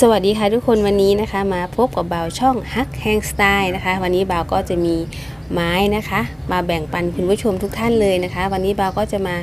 สวัสดีค่ะทุกคนวันนี้นะคะ มาพบกับบ่าวช่องฮักแฮงสไตล์นะคะ วันนี้บ่าวก็จะมีไม้นะคะ มาแบ่งปันคุณผู้ชมทุกท่านเลยนะคะ วันนี้บ่าวก็จะมา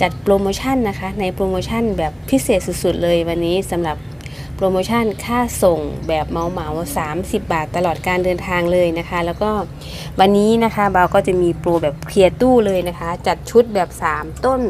จัดโปรโมชั่นนะคะ ในโปรโมชั่นแบบพิเศษสุดๆเลยวันนี้สำหรับโปรโมชั่นค่าส่งแบบเมาเหมา30 บาทตลอดการเดินทางเลยนะคะ แล้วก็วันนี้นะคะบ่าวก็จะมีโปรแบบเคลียร์ตู้เลยนะคะ จัดชุดแบบ 3 ต้น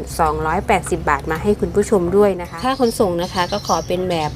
280 บาทมาให้คุณผู้ชมด้วยนะคะ ค่าขนส่งนะคะก็ขอเป็นแบบ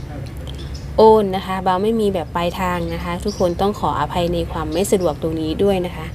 โอนนะคะเบาไม่มีแบบปลายทางนะคะ ทุกคนต้องขออภัยในความไม่สะดวกตรงนี้ด้วยนะคะ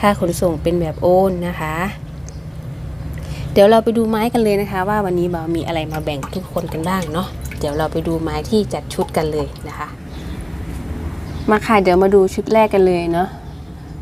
ค่าขนส่งเป็นแบบโอนนะคะ เดี๋ยวเราไปดูไม้กันเลยนะคะ ว่าวันนี้เบามีอะไรมาแบ่งทุกคนกันบ้างเนาะเดี๋ยวเราไปดูไม้ที่จัดชุดกันเลยนะคะ มาค่ะเดี๋ยวมาดูชุดแรกกันเลยเนาะ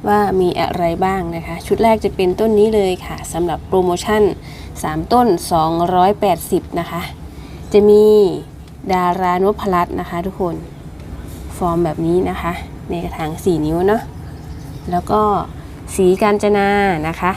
ว่ามีอะไรบ้างนะคะ ชุดแรกจะเป็นต้นนี้เลยค่ะสำหรับโปรโมชั่น 3 ต้น 280 นะคะ จะมี ดารานุพรัตน์นะคะ ทุกคนฟอร์มแบบนี้นะคะ ในกระถาง 4 นิ้วเนาะแล้วก็สีกาญจนานะคะ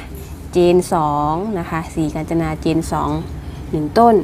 เจน 2 นะคะ สีกาญจนาเจน 2 1 ต้น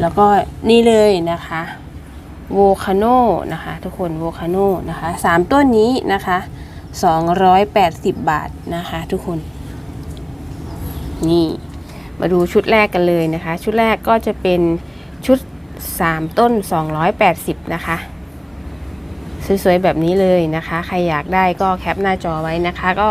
แล้วก็นี่เลยนะคะโวคาโนนะคะ ทุกคนโวคาโนนะคะ3ต้นนี้นะคะ 280 บาทนะคะ ทุกคน นี่ มาดูชุดแรกกันเลยนะคะ ชุดแรกก็จะเป็น ชุด 3 ต้น 280 นะคะ สวยๆ แบบนี้เลยนะคะ ใครอยากได้ก็แคปหน้าจอไว้นะคะ ก็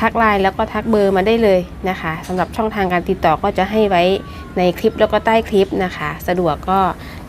ทักไลน์แล้วก็ทักเบอร์มาได้เลยนะคะสำหรับช่องทางการติดต่อก็จะให้ไว้ในคลิปแล้วก็ใต้คลิปนะคะ สะดวกก็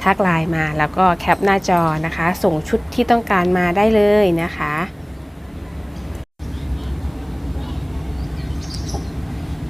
ทักไลน์มาแล้วก็แคปหน้าจอนะคะ ส่งชุดที่ต้องการมาได้เลยนะคะ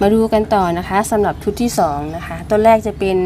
มาดูกันต่อนะคะสำหรับชุดที่2นะคะต้นแรกจะเป็น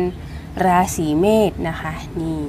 ราศีเมษนะคะนี่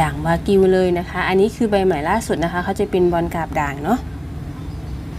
ด่างวากิวเลยนะคะ อันนี้คือใบใหม่ล่าสุดนะคะเขาจะเป็นบอลกาบด่างเนาะ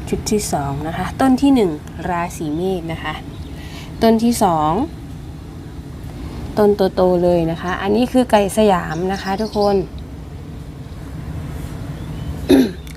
ชุดที่2นะคะต้นที่ 1 ราศีเมษนะคะ ต้นที่ 2 ต้นโตๆเลยนะคะ อันนี้คือไก่สยามนะคะทุกคน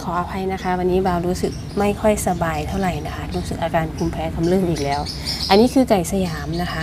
ขออภัยนะคะ วันนี้บาวรู้สึกไม่ค่อยสบายเท่าไหร่นะคะ รู้สึกอาการภูมิแพ้กำเริบอีกแล้ว อันนี้คือไก่สยามนะคะ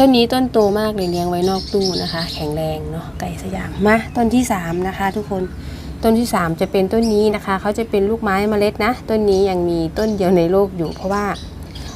ต้นนี้ต้นโตมากเลยเลี้ยงไว้นอกตู้นะคะ แข็งแรงเนาะไก่สยามมาต้นที่สามนะคะ ทุกคนต้นที่สามจะเป็นต้นนี้นะคะเขาจะเป็นลูกไม้เมล็ดนะ ต้นนี้ยังมีต้นเดียวในโลกอยู่ เพราะว่า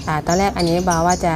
อาตอนแรกอันนี้บาวว่าจะ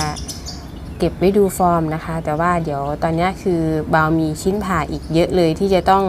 เก็บไว้ดูฟอร์มนะคะ แต่ว่าเดี๋ยวตอนนี้คือบาวมีชิ้นผ่าอีกเยอะเลยที่จะต้อง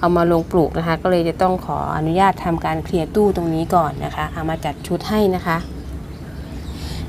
เอามาลงปลูกนะคะ ก็เลยจะต้องขออนุญาตทำการเคลียร์ตู้ตรงนี้ก่อนนะคะ เอามาจัดชุดให้นะคะ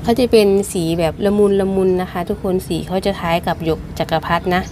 เขาจะเป็นสีแบบละมุนละมุนนะคะ ทุกคนสีเขาจะคล้ายกับหยกจักรพรรดินะ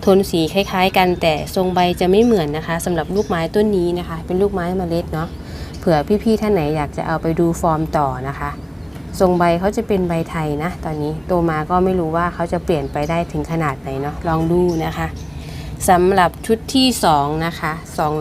โทนสีคล้าย ๆ กันแต่ทรงใบจะไม่เหมือนนะคะสำหรับลูกไม้ต้นนี้นะคะ เป็นลูกไม้เมล็ดเนาะเผื่อพี่ๆท่านไหนอยากจะเอาไปดูฟอร์มต่อนะคะทรงใบเขาจะเป็นใบไทยนะ ตอนนี้โตมาก็ไม่รู้ว่าเขาจะเปลี่ยนไปได้ถึงขนาดไหนเนาะลองดูนะคะสำหรับชุดที่2นะคะ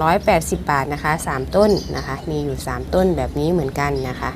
280 บาทนะคะ 3 ต้นนะคะ มีอยู่ 3 ต้นแบบนี้เหมือนกันนะคะ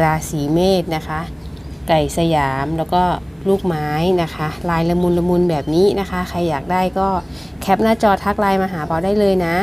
ราศีเมษนะคะ ไก่สยามแล้วก็ลูกไม้นะคะ ลายละมุนละมุนแบบนี้นะคะ ใครอยากได้ก็แคปหน้าจอทักไลน์มาหาเปาได้เลยนะ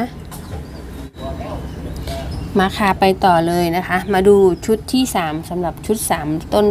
มาค่ะไปต่อเลยนะคะ มาดูชุดที่ 3สำหรับชุด 3 ต้น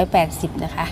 280 นะคะ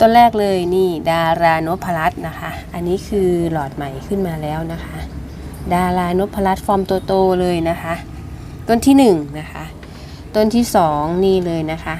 ต้นแรกเลยนี่ดารานพรัตน์นะคะ อันนี้คือหลอดใหม่ขึ้นมาแล้วนะคะ ดารานพรัตน์ฟอร์มโตๆเลยนะคะ ต้นที่1นะคะต้นที่ 2 นี่เลยนะคะ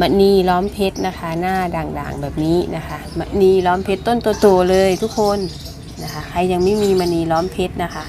มณีล้อมเพชรนะคะ หน้าด่างๆแบบนี้นะคะมณีล้อมเพชรต้นโตๆเลยทุกคนนะคะใครยังไม่มีมณีล้อมเพชรนะคะ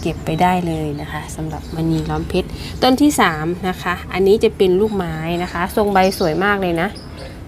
เก็บไปได้เลยนะคะสำหรับมณีล้อมเพชรต้นที่3นะคะอันนี้จะเป็นลูกไม้นะคะ ทรงใบสวยมากเลยนะ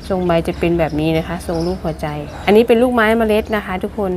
ทรงใบจะเป็นแบบนี้นะคะ ทรงลูกหัวใจ อันนี้เป็นลูกไม้เมล็ดนะคะ ทุกคน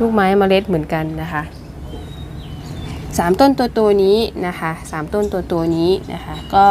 ลูกไม้เมล็ดเหมือนกันนะคะสามต้นตัวตัวนี้นะคะสามต้นตัวตัวนี้นะคะ ก็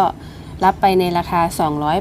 รับไปในราคา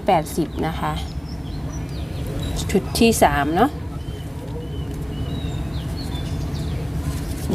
280 นะคะ ชุดที่ 3 เนาะ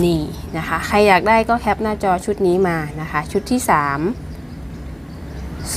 นี่นะคะ ใครอยากได้ก็แคปหน้าจอชุดนี้มานะคะ ชุดที่ 3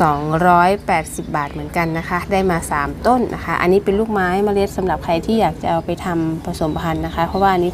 280 บาทเหมือนกันนะคะ ได้มา 3 ต้นนะคะ อันนี้เป็นลูกไม้เมล็ดสำหรับใครที่อยากจะเอาไปทำผสมพันธุ์นะคะ เพราะว่าอันนี้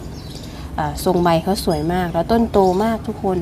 ทรงใบเขาสวยมาก แล้วต้นโตมากทุกคน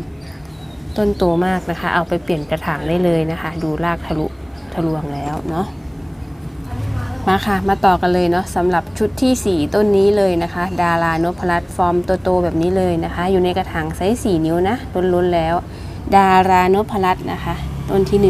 ต้นโตมากนะคะ เอาไปเปลี่ยนกระถางได้เลยนะคะ ดูรากทะลุทะลวงแล้วเนาะมาค่ะ มาต่อกันเลยเนาะสำหรับชุดทีสี่4 ต้นนี้เลยนะคะ ดารานพรัตฟอร์มโตๆแบบนี้เลยนะคะ อยู่ในกระถางไซส์4นิ้วนะล้นๆแล้ว ดารานพรัตน์นะคะ ต้นที่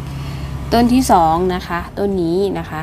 1 ต้นที่ 2 นะคะ ต้นนี้นะคะ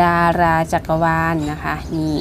ดาราจักรวาลนนะคะนี่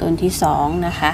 ต้นที่ 2 นะคะ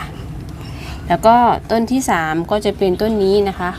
แล้วก็ต้นที่ 3 ก็จะเป็นต้นนี้นะคะ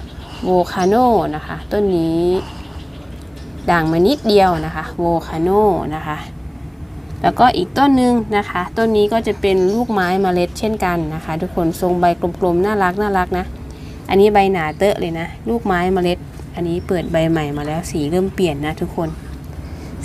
โวคาโนนะคะต้นนี้ด่างมานิดเดียวนะคะโวคาโนนะคะแล้วก็อีกต้นหนึ่งนะคะ ต้นนี้ก็จะเป็นลูกไม้เมล็ดเช่นกันนะคะ ทุกคนทรงใบกลมๆน่ารักน่ารักนะ อันนี้ใบหนาเตอะเลยนะ ลูกไม้เมล็ด อันนี้เปิดใบใหม่มาแล้วสีเริ่มเปลี่ยนนะทุกคน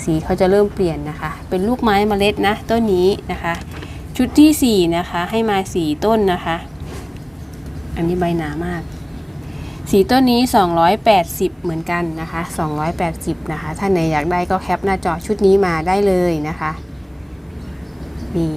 สีเขาจะเริ่มเปลี่ยนนะคะ เป็นลูกไม้เมล็ดนะต้นนี้นะคะ ชุดที่สี่นะคะให้มาสี่ต้นนะคะ อันนี้ใบหนามาก สีต้นนี้ 280 เหมือนกันนะคะ 280 นะคะ ถ้าไหนอยากได้ก็แคปหน้าจอชุดนี้มาได้เลยนะคะนี่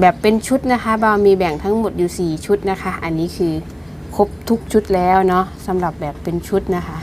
แบบเป็นชุดนะคะบาวมีแบ่งทั้งหมดอยู่ 4 ชุดนะคะ อันนี้คือครบทุกชุดแล้วเนาะสำหรับแบบเป็นชุดนะคะ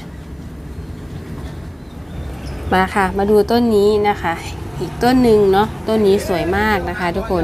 มาค่ะ มาดูต้นนี้นะคะ อีกต้นหนึ่งเนาะต้นนี้สวยมากนะคะ ทุกคน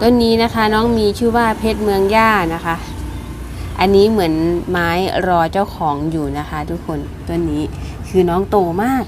ต้นนี้นะคะน้องมีชื่อว่าเพชรเมืองย่านะคะ อันนี้เหมือนไม้รอเจ้าของอยู่นะคะ ทุกคนต้นนี้คือน้องโตมาก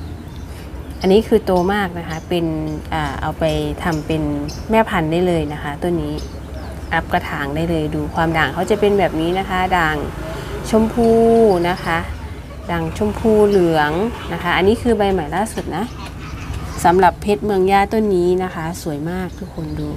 อันนี้คือโตมากนะคะ เป็นอเอาไปทำเป็นแม่พันธุ์ได้เลยนะคะต้นนี้อัพกระถางได้เลยดูความด่างเขาจะเป็นแบบนี้นะคะ ด่างชมพูนะคะ ด่างชมพูเหลืองนะคะ อันนี้คือใบใหม่ล่าสุดนะสำหรับเพชรเมืองย่าต้นนี้นะคะ สวยมากทุกคนดู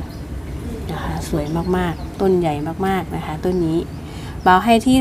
นะคะ สวยมากๆ ต้นใหญ่มากๆนะคะ ต้นนี้ เบาให้ที่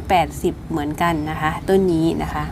280 เหมือนกันนะคะต้นนี้นะคะ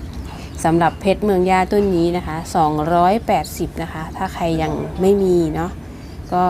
สำหรับเพชรเมืองย่าต้นนี้นะคะ 280 นะคะ ถ้าใครยังไม่มีเนาะก็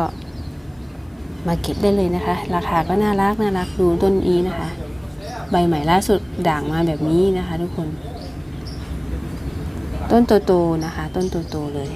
มาเก็บได้เลยนะคะ ราคาก็น่ารักน่ารักดูต้นนี้นะคะ ใบใหม่ล่าสุดด่างมาแบบนี้นะคะ ทุกคน ต้นโตๆนะคะ ต้นโตๆเลย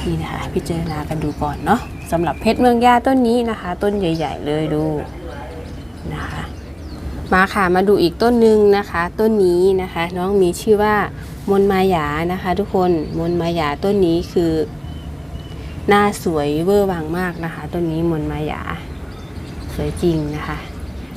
นี่นะคะพิจารณากันดูก่อนเนาะสำหรับเพชรเมืองย่าต้นนี้นะคะ ต้นใหญ่ ๆ เลยดู นะคะมาค่ะมาดูอีกต้นหนึ่งนะคะ ต้นนี้นะคะ น้องมีชื่อว่ามนมายานะคะ ทุกคนมนมายาต้นนี้คือ หน้าสวยเวอร์วังมากนะคะ ต้นนี้มนมายา สวยจริงนะคะ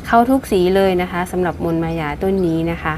เข้าทุกสีเลยนะคะสำหรับมนมายาต้นนี้นะคะ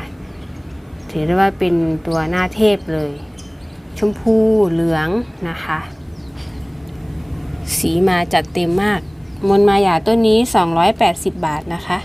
ถือได้ว่าเป็นตัวหน้าเทพเลย ชมพูเหลืองนะคะ สีมาจัดเต็มมาก มนมายาต้นนี้ 280 บาทนะคะ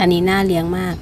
อันนี้น่าเลี้ยงมาก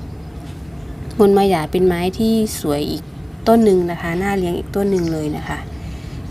มนมายาเป็นไม้ที่สวยอีกต้นหนึ่งนะคะน่าเลี้ยงอีกต้นหนึ่งเลยนะคะ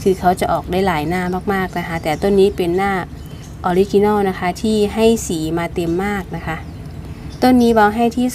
คือเขาจะออกได้หลายหน้ามากๆนะคะ แต่ต้นนี้เป็นหน้าออริจินอลนะคะ ที่ให้สีมาเต็มมากนะคะ ต้นนี้วางให้ที่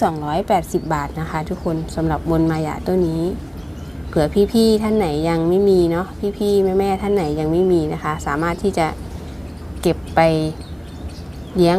280 บาทนะคะ ทุกคนสำหรับบนมายาต้นนี้เผื่อพี่ๆท่านไหนยังไม่มีเนาะพี่ๆแม่ๆท่านไหนยังไม่มีนะคะ สามารถที่จะ เก็บไปเลี้ยง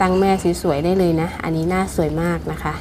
ตั้งแม่สวยๆได้เลยนะ อันนี้น่าสวยมากนะคะ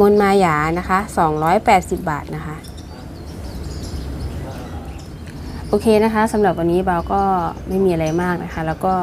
มนมาหยานะคะ 280 บาทนะคะ โอเคนะคะสำหรับวันนี้เบาก็ไม่มีอะไรมากนะคะ แล้วก็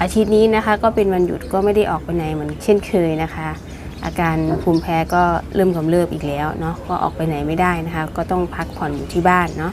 อาทิตย์นี้นะคะ ก็เป็นวันหยุดก็ไม่ได้ออกไปไหนเหมือนเช่นเคยนะคะ อาการภูมิแพ้ก็เริ่มกำเริบอีกแล้วเนาะก็ออกไปไหนไม่ได้นะคะ ก็ต้องพักผ่อนอยู่ที่บ้านเนาะ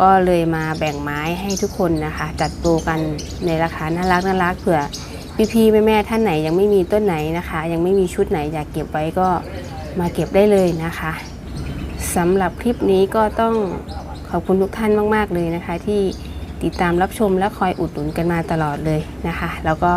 ก็เลยมาแบ่งไม้ให้ทุกคนนะคะ จัดโปรกันในราคาน่ารักน่ารักเผื่อพี่ๆแม่ๆท่านไหนยังไม่มีต้นไหนนะคะ ยังไม่มีชุดไหนอยากเก็บไว้ก็มาเก็บได้เลยนะคะสำหรับคลิปนี้ก็ต้องขอบคุณทุกท่านมาก ๆ เลยนะคะ ที่ติดตามรับชมและคอยอุดหนุนกันมาตลอดเลยนะคะ แล้วก็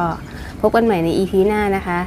พบกันใหม่ใน EP หน้านะคะ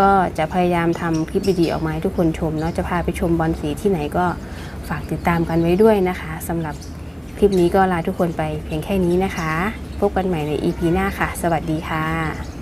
ก็จะพยายามทำคลิปดีๆออกมาให้ทุกคนชมเนาะจะพาไปชมบอลสีที่ไหนก็ฝากติดตามกันไว้ด้วยนะคะสำหรับ ลิปนี้ก็ลาทุกคนไปเพียงแค่นี้นะคะ พบกันใหม่ใน EP หน้าค่ะ สวัสดีค่ะ